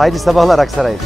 Haydi sabahlar Aksaray.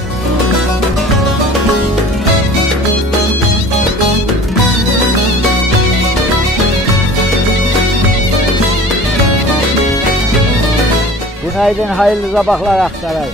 Günaydın, hayırlı sabahlar Aksaray.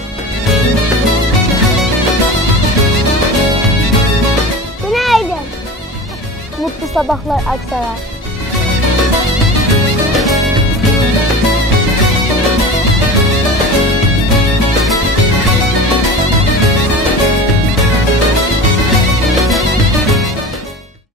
Günaydın. Mutlu sabahlar Aksaray.